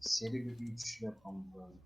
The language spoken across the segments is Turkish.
Seri bir üç yapmamız lazım.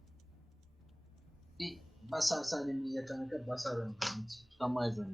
Bir basarsa elimiz yetene kadar basarım. Hiç tutamayız da.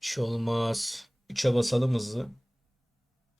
Bir şey olmaz. 3'e basalım hızlı.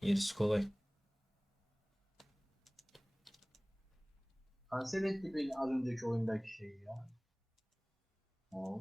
Gerisi kolay. Kanser etti beni az önceki oyundaki şeyi ya. Oo.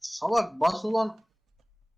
Salak bas ulan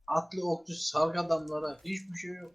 atlı okçu sarg adamlara hiçbir şey yok.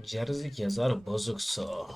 Cerzik yazar bozuksa.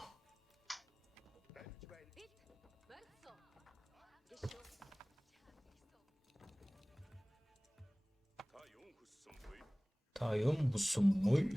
Tayım musun muy?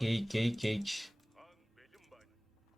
Geyik geyik geyik.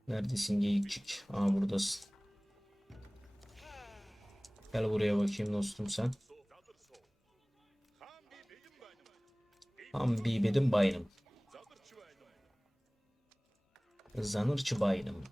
Neredesin geyikçik? Aa buradasın. Gel buraya bakayım dostum sen. Ham bedim bayınım. Zanırçı bayınım.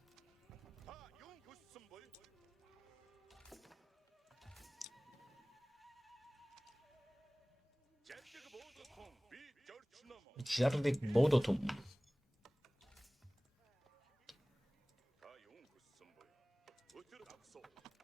Jardik bodotum.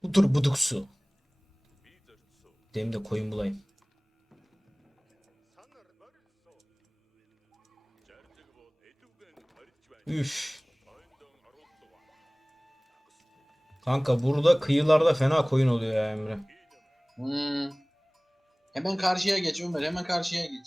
Budur buduksu. Benim de koyun bulayım. Üf. Kanka burada kıyılarda fena koyun oluyor ya Emre. Hmm. Hemen karşıya geç Ömer hemen karşıya geç.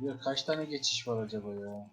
Ya kaç tane geçiş var acaba ya?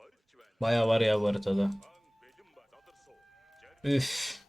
Baya var ya bu haritada. Üf.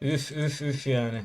Üf üf üf yani.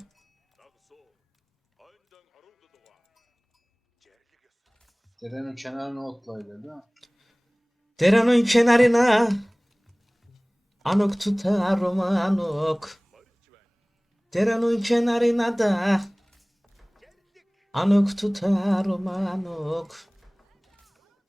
Derenin kenarına otlaydı değil mi? Derenin kenarına Anok tutarım anok Derenin kenarına da Anok tutarım anok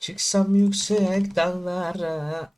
Çıksam yüksek dağlara.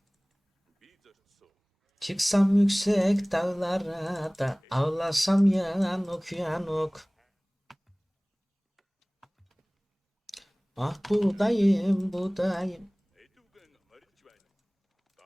Çıksam yüksek dağlara da Ağlasam yanok yanok Ah buradayım buradayım.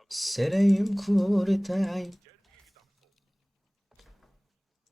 Sereyim kuritayım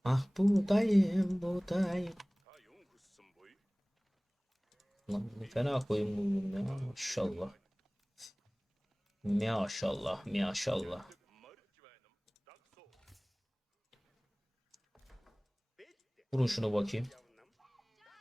Ah buradayım buradayım Lan fena koyun buldum ya. Maşallah. Maşallah maşallah. Vurun şunu bakayım.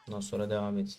Ondan sonra devam edin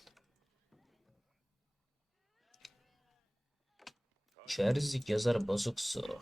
Çerzik yazar bozuksu.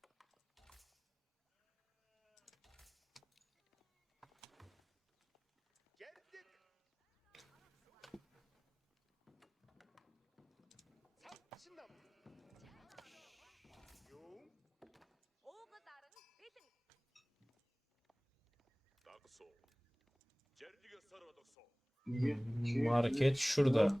Bir, iki, Market şurada.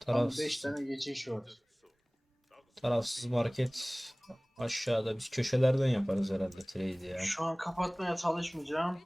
Tarafsız, 5 tane geçiş var. tarafsız market aşağıda. Biz köşelerden yaparız herhalde trade ya. Şu an kapatmaya çalışmayacağım.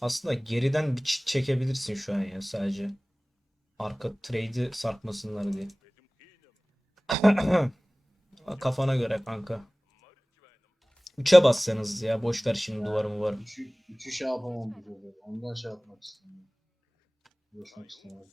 Aslında geriden bir çit çekebilirsin şu an ya sadece. Arka trade'i sarkmasınlar diye. Kafana göre kanka. Üçe bassanız ya boş ver şimdi duvarımı var. Üçü, üçü şey yapamam sefer. Ondan şey yapmak istemiyorum. Uğraşmak istemiyorum.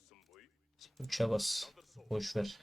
Üçe bas. Boş ver.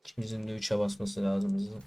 İkimizin de üçe basması lazım hızlı.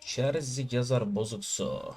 Çerzik yazar bozuksu.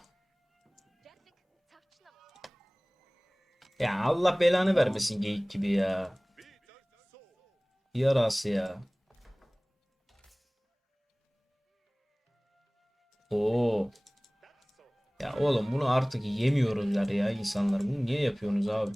Ya Allah belanı vermesin geyik gibi ya. Yarası ya. Oo. Ya oğlum bunu artık yemiyorlar ya insanlar. Bunu niye yapıyorsunuz abi?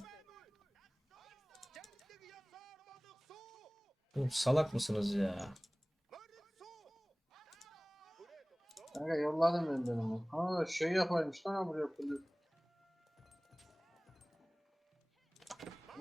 Oğlum salak mısınız ya? Kanka yolladım ben benim. Ha şey yapaymış lan buraya kulüp.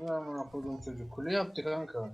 Ne amına koyduğum çocuk kule yaptı kanka.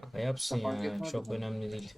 Kanka yapsın ya. Çok mi? önemli değil.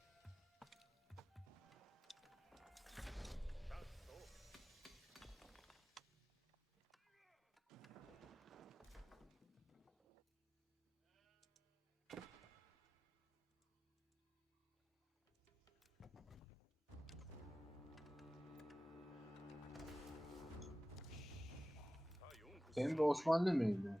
Osmanlı mıydı?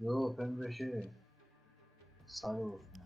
Yo pembe şey. Sarı Osmanlı.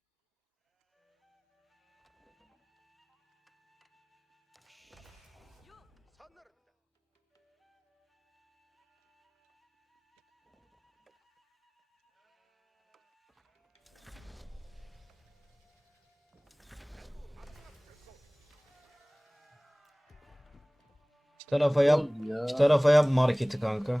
Tarafa yap. Ya. İki tarafa yap marketi kanka.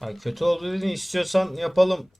Ha, kötü oldu dedin istiyorsan yapalım.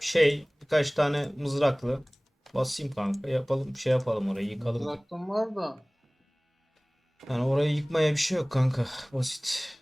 Şey birkaç tane mızraklı. Basayım kanka yapalım bir şey yapalım orayı yıkalım. Traktım var da. Yani orayı yıkmaya bir şey yok kanka. Basit.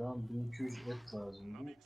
Tamam 1200 et lazım.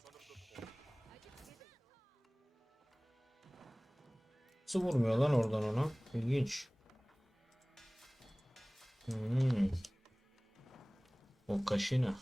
Nasıl vurmuyor lan oradan ona? İlginç. Hmm. O kaşina.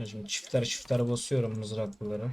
Ben şimdi çiftler çiftler basıyorum mızraklıları.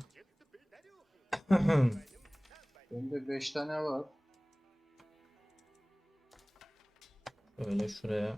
Bende 5 tane var. Böyle şuraya.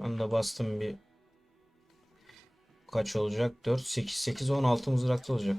Ben de bastım bir kaç olacak? 4 8 8 16 mızraklı olacak.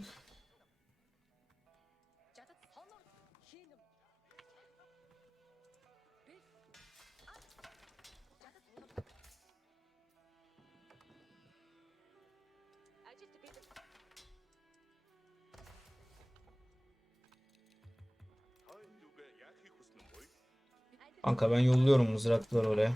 Kanka ben yolluyorum mızrakları oraya.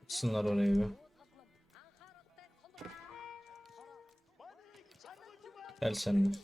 Gitsinler oraya bir. Gel sen de.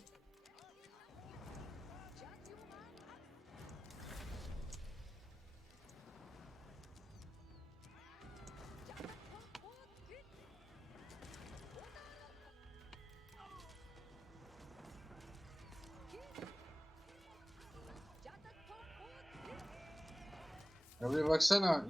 Ya bir baksana.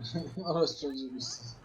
Orası çocuğu biz.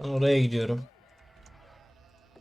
Ben oraya gidiyorum.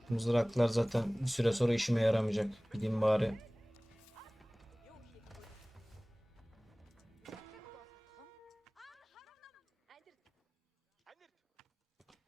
Mızraklar zaten bir süre sonra işime yaramayacak. Gideyim bari.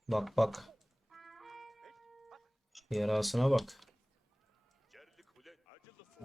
Bak bak. Yarasına bak.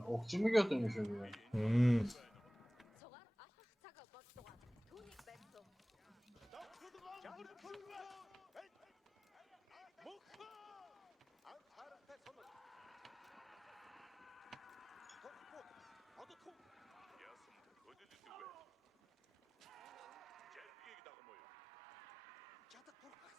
Okçu mu götürmüş oluyor? Hmm.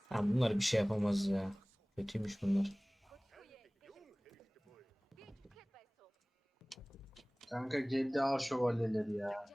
Ha bunlar bir şey yapamaz ya. Kötüymüş bunlar. Kanka geldi ağır şövalyeleri ya.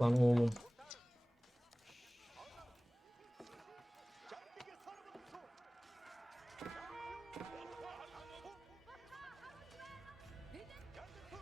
Lan oğlum.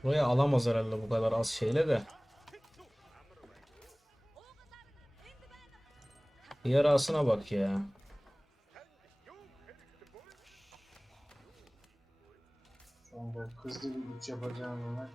Buraya alamaz herhalde bu kadar az şeyle de. Yarasına bak ya. Kanka hızlı bir güç yapacağım hemen.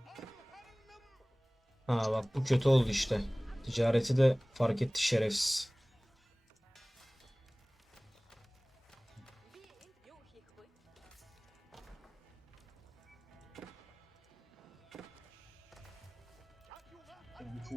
Ha bak bu kötü oldu işte. Ticareti de fark etti şerefsiz.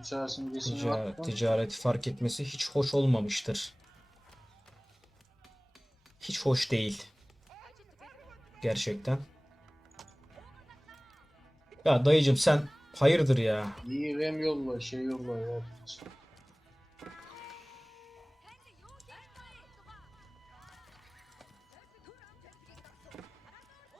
Bütün çağ simgesini Tica- attım. ticareti fark etmesi hiç hoş olmamıştır. Hiç hoş değil. Gerçekten. Ya dayıcım sen hayırdır ya. İyi rem yolla, şey yolla ya.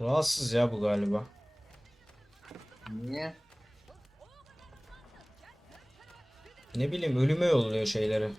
Rahatsız ya bu galiba. Niye? Ne bileyim ölüme yolluyor şeyleri.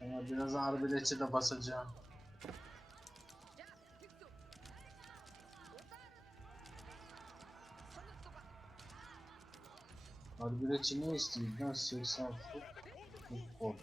Ama biraz arbeletçi de basacağım. Arbeletçi ne istiyor? lan? 80 fut. Futbol.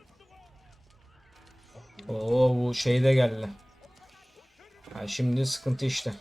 Oo bu şey de geldi. Ha, şimdi sıkıntı işte.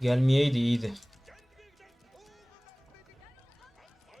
Gelmeyeydi iyiydi.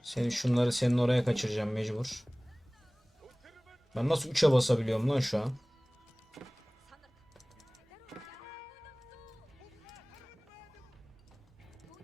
Seni şunları senin oraya kaçıracağım mecbur. Ben nasıl 3'e basabiliyorum lan şu an?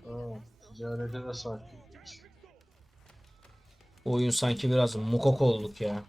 Aa, ticarete de sakin. Bu oyun sanki biraz mukok olduk ya.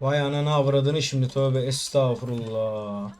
Vay ananı avradını şimdi tövbe estağfurullah.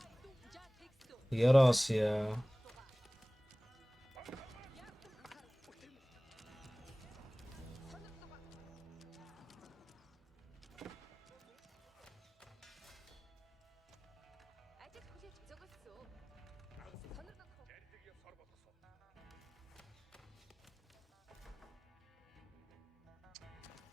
Yarası ya.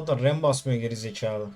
Valla da RAM basmıyor geri zekalı.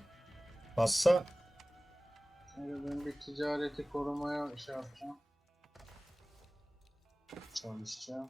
Bassa. Şimdi ben bir ticareti korumaya şey yapacağım. Çalışacağım.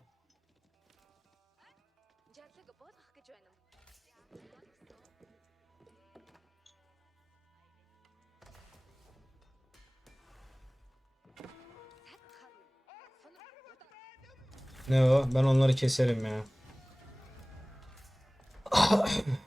Ne o? Ben onları keserim ya.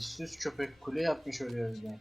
İşsiz köpek kule yapmış oraya yüzden.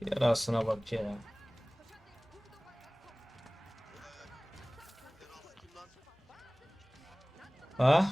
Yarasına bak ya. Ha?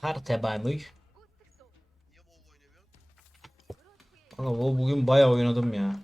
Hartebaymış. Kanka bu bugün bayağı oynadım ya.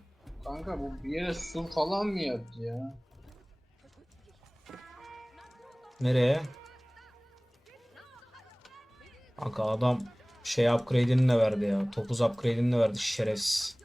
Kanka bu bir yere su falan mı yaptı ya? Nereye? Kanka adam şey upgrade'ini de verdi ya. Topuz upgrade'ini de verdi şerefsiz.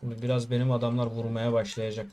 Şimdi biraz benim adamlar vurmaya başlayacak.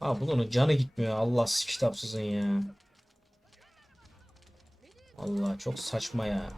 Ha bunun canı gitmiyor. Allah kitapsızın ya. Allah çok saçma ya.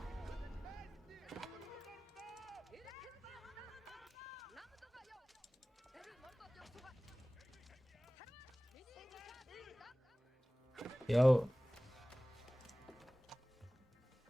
Ya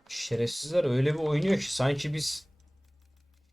şerefsizler öyle bir oynuyor ki sanki biz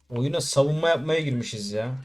oyuna savunma yapmaya girmişiz ya.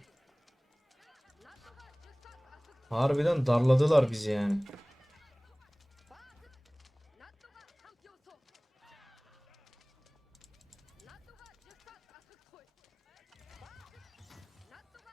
Harbiden darladılar bizi yani.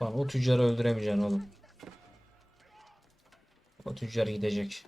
Lan o tüccarı öldüremeyeceksin oğlum. O tüccar gidecek.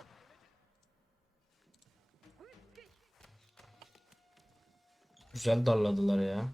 Güzel darladılar ya.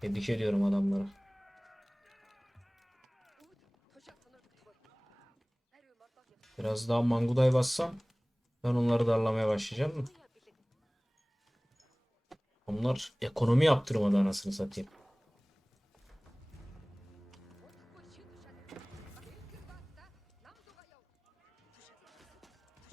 Tebrik ediyorum adamları. Biraz daha Manguday bassam ben onları darlamaya başlayacağım mı? Onlar ekonomi yaptırmadı anasını satayım.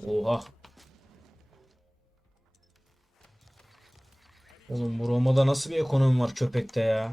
Oha. Oğlum bu Roma'da nasıl bir ekonomi var köpekte ya?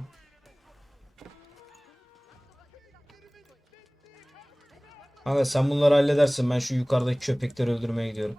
Kanka sen bunları halledersin. Ben şu yukarıdaki köpekleri öldürmeye gidiyorum.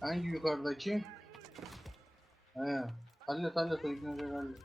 Hangi yukarıdaki? He. Hallet hallet o ibneleri hallet.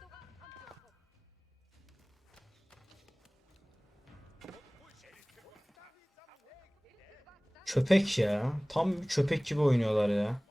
Köpek ya. Tam bir köpek gibi oynuyorlar ya.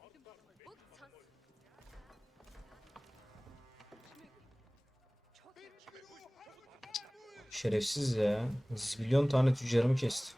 Şerefsiz ya. Zibilyon tane tüccarımı kesti.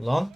Lan.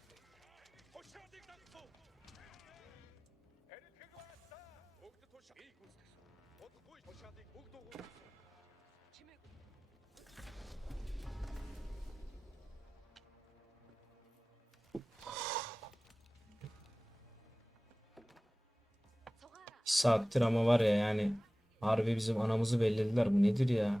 Saattir ama var ya yani harbi bizim anamızı bellediler. Bu nedir ya?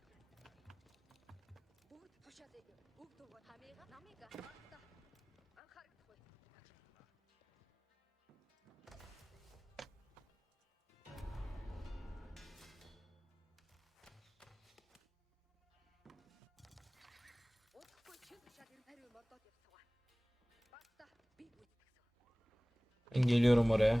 Ben geliyorum oraya.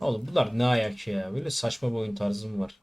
Oğlum bunlar ne ayak ya? Böyle saçma bir oyun tarzı mı var?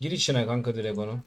Gir içine kanka direkt onu.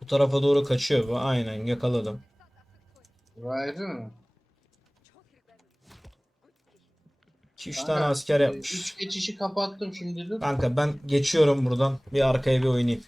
Bu tarafa doğru kaçıyor bu. Aynen yakaladım. Riot'ı mı? 2-3 tane asker yapmış. 3 geçişi kapattım şimdi dur. Kanka ben geçiyorum buradan. Bir arkaya bir oynayayım.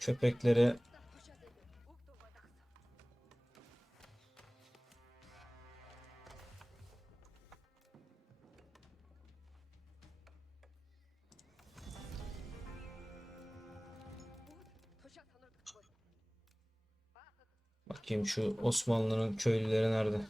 Köpekleri bakayım şu Osmanlı'nın köylüleri nerede?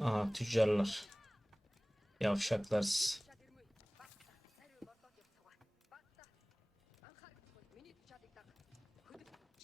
Aha tüccarlar. Yavşaklar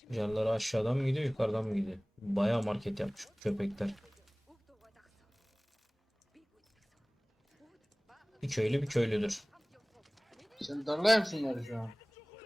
Tüccarları aşağıdan mı gidiyor yukarıdan mı gidiyor? Bayağı market yapmış köpekler. Bir köylü bir köylüdür. Sen darlayayım şunları şu an.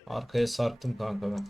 Arkaya sarktım kanka ben.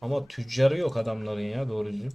Ama tüccarı yok adamların ya doğru düzgün.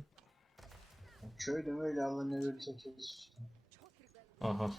Köyde öyle Allah ne işte. Aha.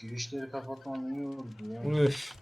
Girişleri kapatmam iyi oldu ya. Üf.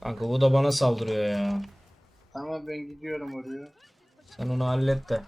Kanka o da bana saldırıyor ya. Tamam ben gidiyorum oraya. Sen onu hallet de.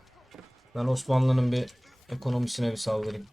Ben Osmanlı'nın bir ekonomisine bir saldırayım.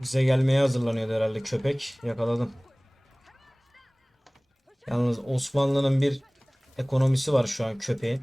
Bize gelmeye hazırlanıyordu herhalde köpek. Yakaladım. Yalnız Osmanlı'nın bir ekonomisi var şu an köpeğin.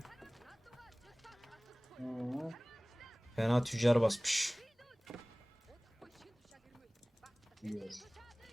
Fena tüccar basmış.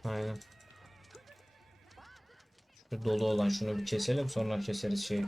Aynen. Şu dolu olan şunu bir keselim sonra keseriz şeyi.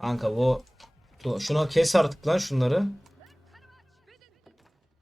Anka bu şuna kes artık lan şunları.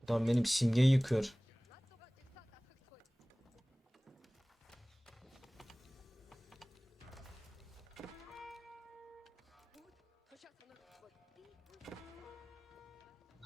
Adam benim simgeyi yıkıyor.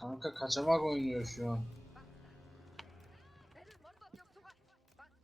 Kanka kaçamak oynuyor şu an.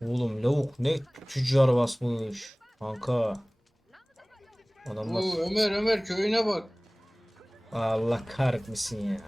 Oğlum lavuk ne tüccar basmış. Kanka. Adamlar Oo, Ömer Ömer köyüne bak. Allah kahretmesin ya.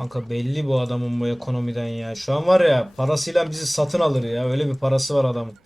Kanka belli bu adamın bu ekonomiden ya. Şu an var ya parasıyla bizi satın alır ya. Öyle bir parası var adamın.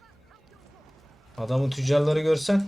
Adamın tüccarları görsen.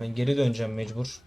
Ben geri döneceğim mecbur.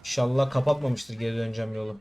İnşallah kapatmamıştır geri döneceğim yolu.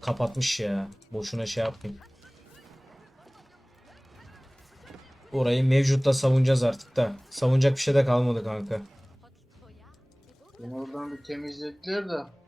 Kapatmış ya. Boşuna şey yapmayayım. Orayı mevcutta savunacağız artık da. Savunacak bir şey de kalmadı kanka. Oradan bir temizlediler de.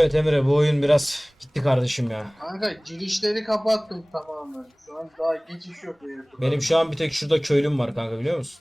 Evet Emre bu oyun biraz gitti kardeşim ya. Kanka girişleri kapattım tamamen. Şu an daha geçiş yok. ya. Benim şu an bir tek şurada köylüm var kanka biliyor musun?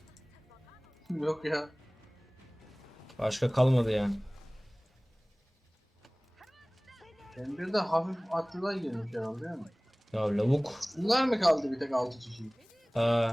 Yok ya. Başka kalmadı yani. Bir de hafif atlılar girmiş herhalde değil mi? Ya lavuk. Bunlar mı kaldı bir tek 6 kişi? Aa.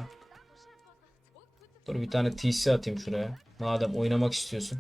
Dur bir tane TC atayım şuraya. Madem oynamak istiyorsun.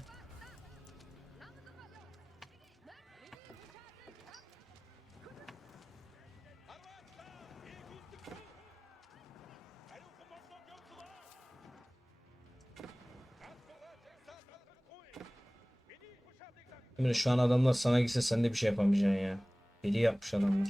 Emre şu an adamlar sana gitse sen de bir şey yapamayacaksın ya. Deli yapmış adamlar.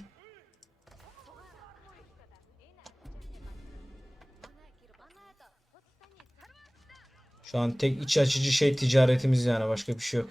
Şu an tek iç açıcı şey ticaretimiz yani başka bir şey yok.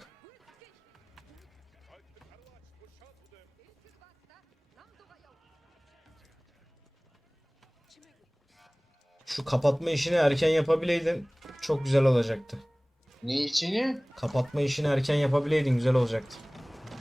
Şu kapatma işini erken yapabileydin çok güzel olacaktı. Ne içini? Kapatma işini erken yapabileydin güzel olacaktı.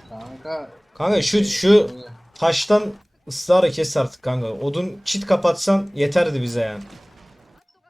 Kanka. Kanka şu şu taştan ısrarla kes artık kanka. Odun çit kapatsan yeterdi bize yani.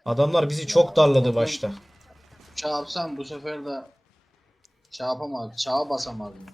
Adamlar bizi çok darladı başta. Çağ yapsam bu sefer de çağ yapamaz. Çağa basamazdım.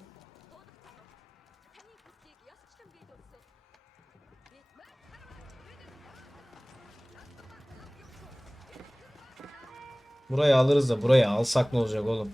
Burayı alırız da burayı alsak ne olacak oğlum?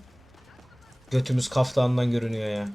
Götümüz kaftandan görünüyor ya.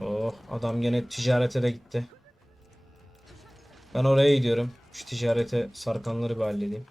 Oh adam gene ticarete de gitti. Ben oraya gidiyorum. Şu ticarete sarkanları bir halledeyim.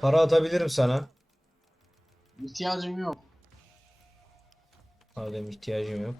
Para atabilirim sana. İhtiyacım yok. Madem ihtiyacım yok.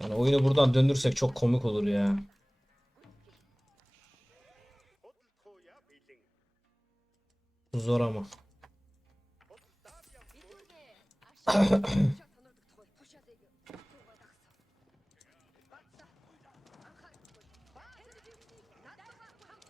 Yani oyunu buradan döndürsek çok komik olur ya. Zor ama.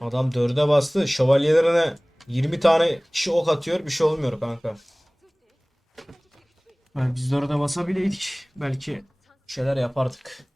Adam dörde bastı. Şövalyelerine 20 tane kişi ok atıyor. Bir şey olmuyor kanka. Yani biz dörde basabileydik. Belki bir şeyler yapardık.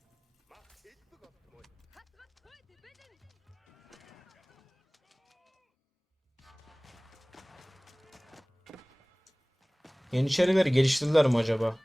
Yeniçerileri geliştirdiler mi acaba?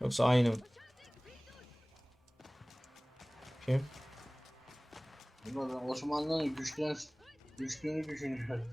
Yoksa aynı mı? Kim? Ben Osmanlı'nın güçten güçlüğünü düşünüyorum.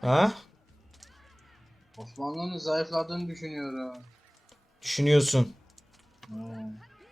Ha? Osmanlı'nın zayıfladığını düşünüyorum. Düşünüyorsun. Hmm.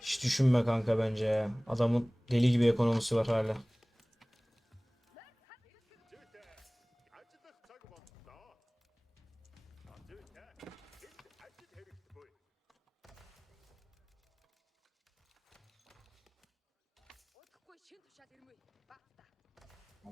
Hiç düşünme kanka bence ya. Adamın deli gibi ekonomisi var hala.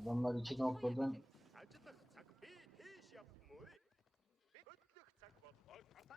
Adamlar iki noktadan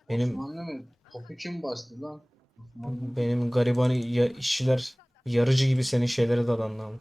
Benim Osmanlı mı? Topu kim bastı lan? Osmanlı. benim gariban ya, işçiler yarıcı gibi senin şeylere dadandı ama.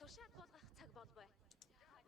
Тушаал болгох цаг болбой.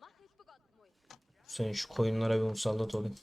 Мах хэлбэг одмой. Senin şu koyunlara bir musallat olayım.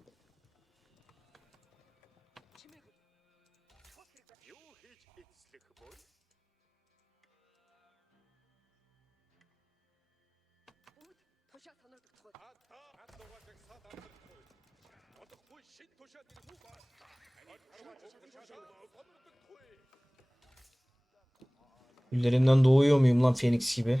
Küllerinden doğuyor muyum lan Phoenix gibi?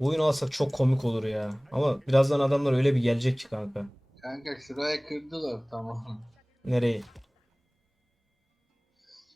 Bu oyunu alsak çok komik olur ya. Ama birazdan adamlar öyle bir gelecek ki kanka. Kanka şuraya kırdılar tamam. Nereyi?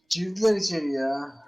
Girdiler içeri ya.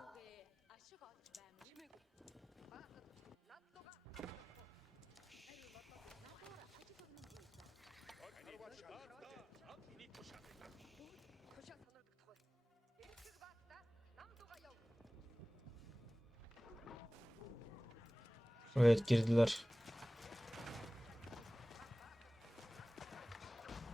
Evet girdiler.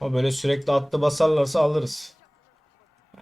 Ama böyle sürekli atlı basarlarsa alırız.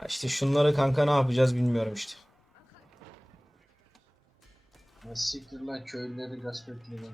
Ya işte şunları kanka ne yapacağız bilmiyorum işte. Ya siktir lan köylüleri gasp ettiler.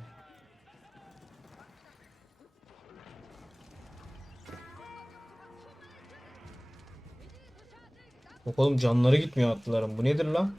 Bakalım canları gitmiyor atlıların. Bu nedir lan?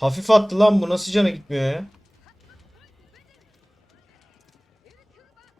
Hafif attı lan bu nasıl cana gitmiyor ya?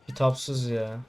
Hitapsız ya.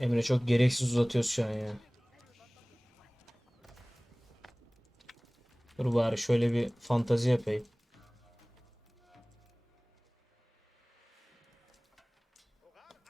Emre çok gereksiz uzatıyoruz şu an ya. Dur bari şöyle bir fantazi yapayım.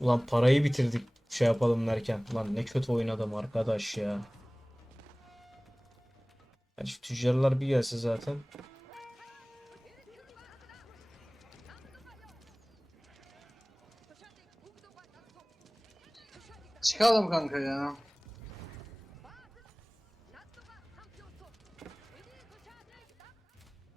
Ulan parayı bitirdik şey yapalım derken. Ulan ne kötü oynadım arkadaş ya. Yani şu tüccarlar bir gelse zaten. Çıkalım kanka ya.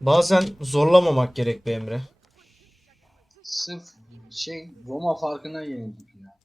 Bazen zorlamamak gerek be Emre. Sırf şey Roma farkına yenildik ya.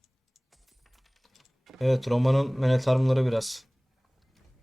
Evet Roma'nın menetarmları biraz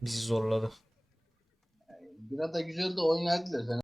bizi zorladı. Biraz da güzel de oynadılar.